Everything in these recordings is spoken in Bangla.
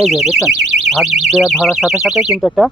এই যে দেখছেন, হাত দেওয়া ধরার সাথে সাথে কিন্তু একটা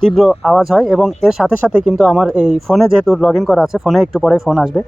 তীব্র আওয়াজ হয় এবং এর সাথে সাথে কিন্তু আমার এই ফোনে যেহেতু লগ ইন করা আছে, ফোনে একটু পরে ফোন আসবে।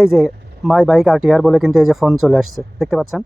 এই যে মাই বাইক আরটিআর বলে কিন্তু এই যে ফোন চলে আসছে, দেখতে পাচ্ছেন?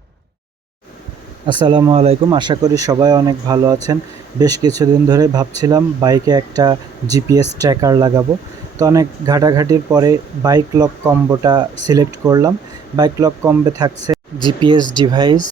আসসালামু আলাইকুম, আশা করি সবাই অনেক ভালো আছেন। বেশ কিছুদিন ধরে ভাবছিলাম বাইকে একটা জিপিএস ট্র্যাকার লাগাবো। তো অনেক ঘাটাঘাটির পরে বাইক লক কম্বোটা সিলেক্ট করলাম। বাইক লক কম্বে থাকছে জিপিএস ডিভাইস,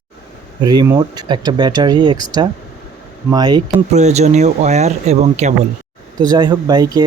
রিমোট, একটা ব্যাটারি এক্সট্রা, মাইক, প্রয়োজনীয় ওয়্যার এবং কেবল। তো যাই হোক, বাইকে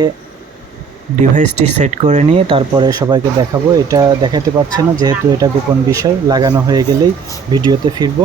ডিভাইসটি সেট করে নিয়ে তারপরে সবাইকে দেখাবো। এটা দেখাতে পারছে না, যেহেতু এটা গোপন বিষয়, লাগানো হয়ে গেলেই ভিডিওতে ফিরবো।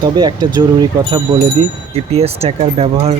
তবে একটা জরুরি কথা বলে দিই, জিপিএস ট্র্যাকার ব্যবহার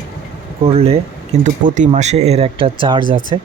করলে কিন্তু প্রতি মাসে এর একটা চার্জ আছে।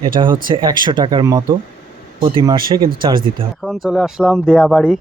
এটা হচ্ছে একশো টাকার মতো প্রতি মাসে কিন্তু চার্জ দিতে হবে। এখন চলে আসলাম দেয়াবাড়ি।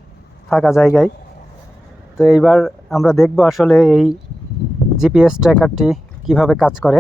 ফাঁকা জায়গায়। তো এইবার আমরা দেখব আসলে এই জিপিএস ট্র্যাকারটি কীভাবে কাজ করে।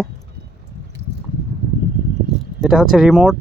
এটা হচ্ছে রিমোট,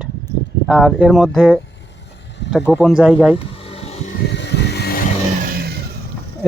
আর এর মধ্যে একটা গোপন জায়গায়,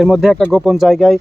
এর মধ্যে একটা গোপন জায়গায়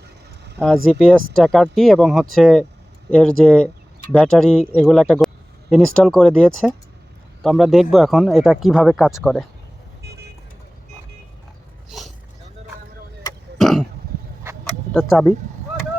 জিপিএস ট্র্যাকারটি এবং হচ্ছে এর যে ব্যাটারি, এগুলো একটা ইনস্টল করে দিয়েছে। তো আমরা দেখব এখন এটা কীভাবে কাজ করে। এটা চাবি।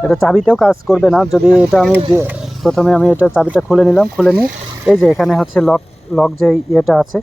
এটা চাবিতেও কাজ করবে না। যদি এটা আমি যে প্রথমে আমি এটা চাবিটা খুলে নিলাম, খুলে নিয়ে এই যে এখানে হচ্ছে লক লক যে ইয়েটা আছে,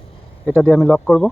এটা দিয়ে আমি লক করব।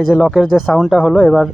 এই যে লকের যে সাউন্ডটা হলো, এবার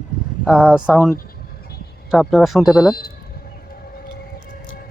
সাউন্ডটা আপনারা শুনতে পেলেন।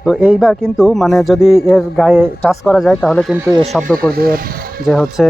তো এইবার কিন্তু মানে যদি এর গায়ে টাচ করা যায়, তাহলে কিন্তু এর শব্দ করবে। এর যে হচ্ছে,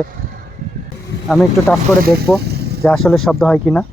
আমি একটু টাচ করে দেখব যে আসলে শব্দ হয় কি না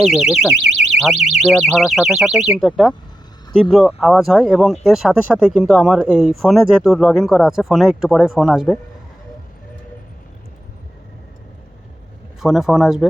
এই যে দেখছেন, হাত ধরার সাথে সাথে কিন্তু একটা তীব্র আওয়াজ হয় এবং এর সাথে সাথে কিন্তু আমার এই ফোনে যেহেতু লগ ইন করা আছে, ফোনে একটু পরে ফোন আসবে। ফোনে ফোন আসবে।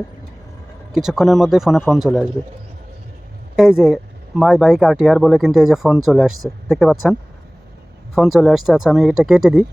কিছুক্ষণের মধ্যেই ফোনে ফোন চলে আসবে। এই যে মাই বাইক আরটিআর বলে কিন্তু এই যে ফোন চলে আসছে, দেখতে পাচ্ছেন? ফোন চলে আসছে আচ্ছা আমি এটা কেটে দিই।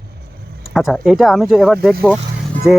আচ্ছা এটা আমি যে এবার দেখব যে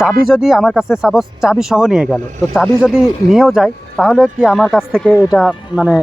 চাবি যদি আমার কাছে সাপোজ চাবি সহ নিয়ে গেল, তো চাবি যদি নিয়েও যায়, তাহলে কি আমার কাছ থেকে এটা মানে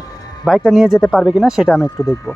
বাইকটা নিয়ে যেতে পারবে কিনা সেটা আমি একটু দেখব।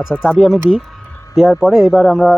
আচ্ছা চাবি আমি দিই, দেওয়ার পরে এবার আমরা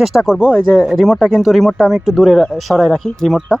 চেষ্টা করব, এই যে রিমোটটা কিন্তু রিমোটটা আমি একটু দূরে সরাই রাখি রিমোটটা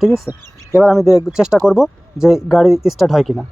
ঠিক আছে? এবার আমি চেষ্টা করব যে গাড়ি স্টার্ট হয় কিনা।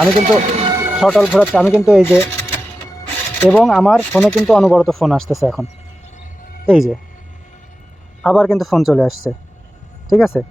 আমি কিন্তু শটল ঘোরাচ্ছি, আমি কিন্তু এই যে, এবং আমার ফোনে কিন্তু অনবরত ফোন আসতেছে এখন। এই যে। আবার কিন্তু ফোন চলে আসছে। ঠিক আছে?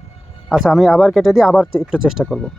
আচ্ছা আমি আবার কেটে দিই, আবার একটু চেষ্টা করব।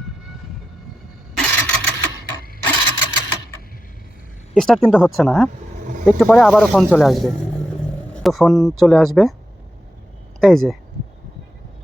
স্টার্ট কিন্তু হচ্ছে না হ্যাঁ? একটু পরে আবারও ফোন চলে আসবে। তো ফোন চলে আসবে। এই যে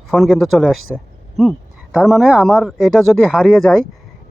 ফোন কিন্তু চলে আসছে। হুম? তার মানে আমার এটা যদি হারিয়ে যায়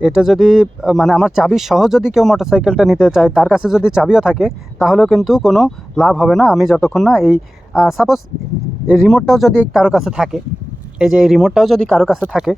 এটা যদি মানে আমার চাবি সহ যদি কেউ মোটরসাইকেলটা নিতে চায়, তার কাছে যদি চাবিও থাকে, তাহলেও কিন্তু কোনো লাভ হবে না। আমি যতক্ষণ না এই সাপোজ এই রিমোটটাও যদি কারও কাছে থাকে, এই যে এই রিমোটটাও যদি কারও কাছে থাকে,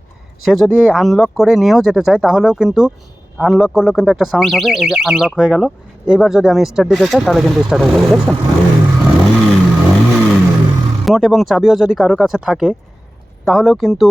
সে যদি আনলক করে নিয়েও যেতে চায়, তাহলেও কিন্তু আনলক করলেও কিন্তু একটা সাউন্ড হবে, এই যে আনলক হয়ে গেল। এইবার যদি আমি স্টার্ট দিতে চাই, তাহলে কিন্তু স্টার্ট হয়ে যাবে, দেখছেন? রিমোট এবং চাবিও যদি কারও কাছে থাকে, তাহলেও কিন্তু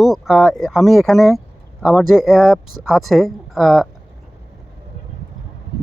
আমি এখানে আমার যে অ্যাপস আছে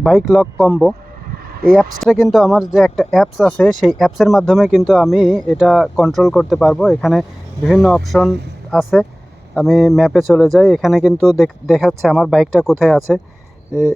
বাইক লক কম্বো এই অ্যাপসটা কিন্তু আমার যে একটা অ্যাপস আছে, সেই অ্যাপসের মাধ্যমে কিন্তু আমি এটা কন্ট্রোল করতে পারব। এখানে বিভিন্ন অপশন আছে। আমি ম্যাপে চলে যাই। এখানে কিন্তু দেখ- দেখাচ্ছে আমার বাইকটা কোথায় আছে।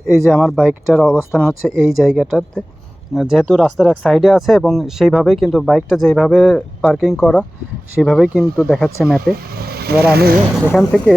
এই যে আমার বাইকটার অবস্থান হচ্ছে এই জায়গাটাতে। যেহেতু রাস্তার এক সাইডে আছে এবং সেইভাবেই কিন্তু বাইকটা যেইভাবে পার্কিং করা, সেইভাবেই কিন্তু দেখাচ্ছে ম্যাপে এবার আমি এখান থেকে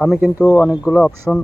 আমি কিন্তু অনেকগুলো অপশন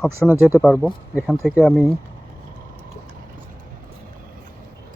অপশনে যেতে পারব। এখান থেকে আমি,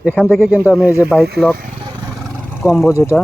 এখান থেকে কিন্তু আমি এই যে বাইক লক কম্বো যেটা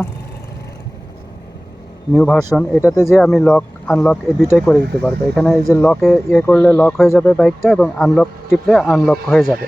নিউ ভার্সন এটাতে যে আমি লক আনলক এই দুইটাই করে দিতে পারব। এখানে এই যে লকে ইয়ে করলে লক হয়ে যাবে বাইকটা এবং আনলক টিপলে আনলক হয়ে যাবে।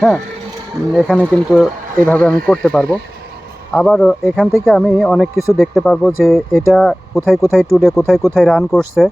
হ্যাঁ এখানে কিন্তু এইভাবে আমি করতে পারব। আবার এখান থেকে আমি অনেক কিছু দেখতে পারব যে এটা কোথায় কোথায় টুডে কোথায় কোথায় রান করছে।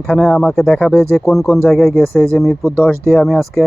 এখানে আমাকে দেখাবে যে কোন কোন জায়গায় গেছে, যে মিরপুর দশ দিয়ে আমি আজকে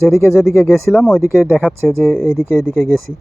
যেদিকে যেদিকে গেছিলাম ওইদিকে দেখাচ্ছে যে এইদিকে এইদিকে গেছি।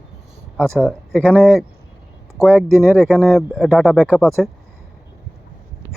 আচ্ছা এখানে কয়েক দিনের এখানে ডাটা ব্যাকআপ আছে।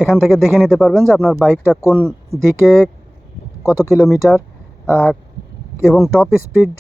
এখান থেকে দেখে নিতে পারবেন যে আপনার বাইকটা কোন দিকে কত কিলোমিটার এবং টপ স্পিড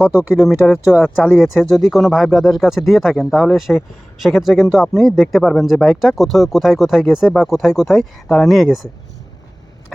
কত কিলোমিটারে চালিয়েছে, যদি কোনো ভাই ব্রাদারের কাছে দিয়ে থাকেন, তাহলে সে, সেক্ষেত্রে কিন্তু আপনি দেখতে পারবেন যে বাইকটা কোথায় কোথায় কোথায় গেছে বা কোথায় কোথায় তারা নিয়ে গেছে।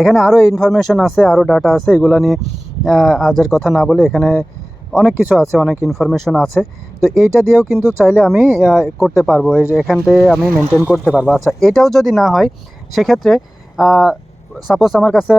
এখানে আরও ইনফরমেশন আছে আরও ডাটা আছে, এগুলো নিয়ে আজের কথা না বলে এখানে অনেক কিছু আছে, অনেক ইনফরমেশন আছে। তো এইটা দিয়েও কিন্তু চাইলে আমি করতে পারব এখান থেকে আমি মেনটেন করতে পারব। আচ্ছা এটাও যদি না হয়, সেক্ষেত্রে সাপোজ আমার কাছে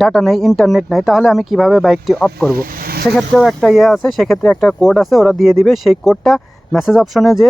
ডাটা নেই ইন্টারনেট নেই, তাহলে আমি কীভাবে বাইকটি অফ করব। সেক্ষেত্রেও একটা ইয়ে আছে, সেক্ষেত্রে একটা কোড আছে, ওরা দিয়ে দিবে। সেই কোডটা মেসেজ অপশনে যে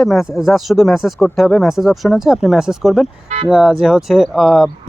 জাস্ট শুধু মেসেজ করতে হবে মেসেজ অপশনে যে আপনি মেসেজ করবেন যে হচ্ছে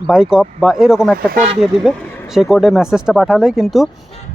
বাইক অফ বা এরকম একটা কোড দিয়ে দিবে। সেই কোডে মেসেজটা পাঠালেই কিন্তু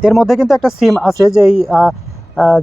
এর মধ্যে কিন্তু একটা সিম আছে যে এই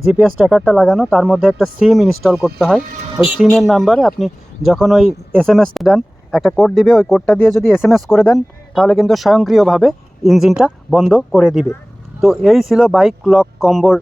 জিপিএস ট্র্যাকারটা লাগানো, তার মধ্যে একটা সিম ইনস্টল করতে হয়। ওই সিমের নাম্বারে আপনি যখন ওই এস এম এস দেন, একটা কোড দিবে, ওই কোডটা দিয়ে যদি এস এম এস করে দেন, তাহলে কিন্তু স্বয়ংক্রিয়ভাবে ইঞ্জিনটা বন্ধ করে দিবে। তো এই ছিল বাইক লক কম্বোর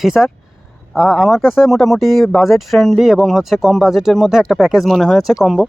ফিচার। আমার কাছে মোটামুটি বাজেট ফ্রেন্ডলি এবং হচ্ছে কম বাজেটের মধ্যে একটা প্যাকেজ মনে হয়েছে কম্বো।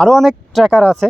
আরও অনেক ট্র্যাকার আছে,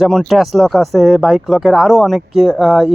যেমন ট্র্যাশ লক আছে বাইক লকের আরও অনেক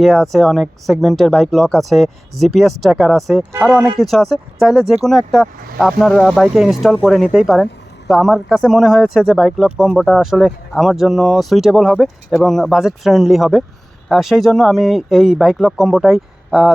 ইয়ে আছে, অনেক সেগমেন্টের বাইক লক আছে জিপিএস ট্র্যাকার আছে আরও অনেক কিছু আছে। চাইলে যে কোনো একটা আপনার বাইকে ইনস্টল করে নিতেই পারেন। তো আমার কাছে মনে হয়েছে যে বাইক লক কম্বোটা আসলে আমার জন্য সুইটেবল হবে এবং বাজেট ফ্রেন্ডলি হবে। সেই জন্য আমি এই বাইক লক কম্বোটাই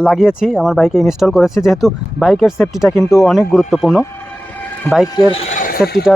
লাগিয়েছি, আমার বাইকে ইনস্টল করেছি। যেহেতু বাইকের সেফটিটা কিন্তু অনেক গুরুত্বপূর্ণ। বাইকের সেফটিটা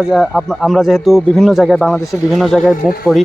আমরা যেহেতু বিভিন্ন জায়গায়, বাংলাদেশের বিভিন্ন জায়গায় মুভ করি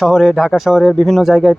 শহরে, ঢাকা শহরের বিভিন্ন জায়গায়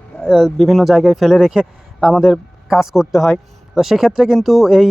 বিভিন্ন জায়গায় ফেলে রেখে আমাদের কাজ করতে হয়। তো সেক্ষেত্রে কিন্তু এই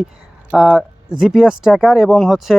জিপিএস ট্র্যাকার এবং হচ্ছে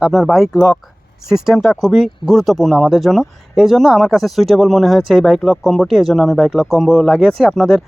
আপনার বাইক লক সিস্টেমটা খুবই গুরুত্বপূর্ণ আমাদের জন্য। এই জন্য আমার কাছে সুইটেবল মনে হয়েছে এই বাইক লক কম্বোটি এই জন্য আমি বাইক লক কম্বো লাগিয়েছি। আপনাদের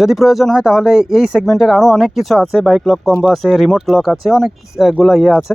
যদি প্রয়োজন হয় তাহলে এই সেগমেন্টের আরও অনেক কিছু আছে। বাইক লক কম্বো আছে রিমোট লক আছে অনেকগুলো ইয়ে আছে।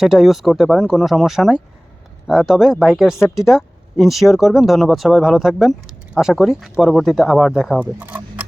সেটা ইউজ করতে পারেন, কোনো সমস্যা নাই। তবে বাইকের সেফটিটা ইনশিওর করবেন। ধন্যবাদ সবাই, ভালো থাকবেন। আশা করি পরবর্তীতে আবার দেখা হবে।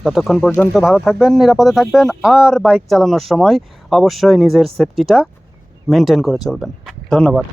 ততক্ষণ পর্যন্ত ভালো থাকবেন, নিরাপদে থাকবেন। আর বাইক চালানোর সময় অবশ্যই নিজের সেফটিটা মেনটেন করে চলবেন। ধন্যবাদ।